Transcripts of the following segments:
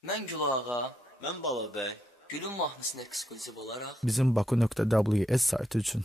Mən Gülağa, mən Balabək. Gülün mahnısını ekskluziv olaraq bizim baku.ws saytı üçün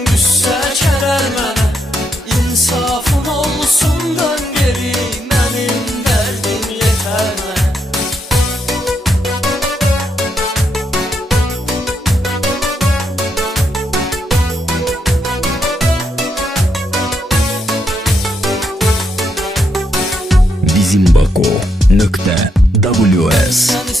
Зимбако. Nokta WS.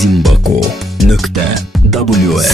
zimbako.ws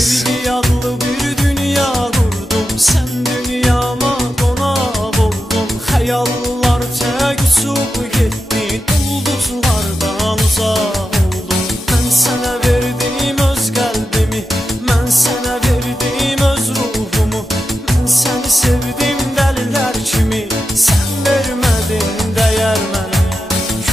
Sevgi yanlı bir dünya kurdum sen dünyama konağı oldun. Hayallar tek usup geçti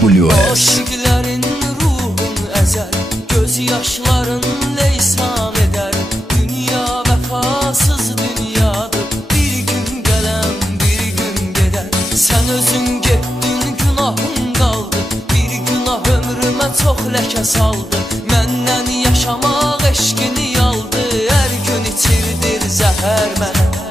WS. Aşıqların ruhun əzər, göz yaşların leysan edər. Dünya vəfasız dünyadır. Bir gün gələm, bir gün gedər. Sən özün getdin, günahın qaldı. Bir günah ömrümə çox ləkə saldı.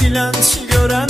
Dilenci gören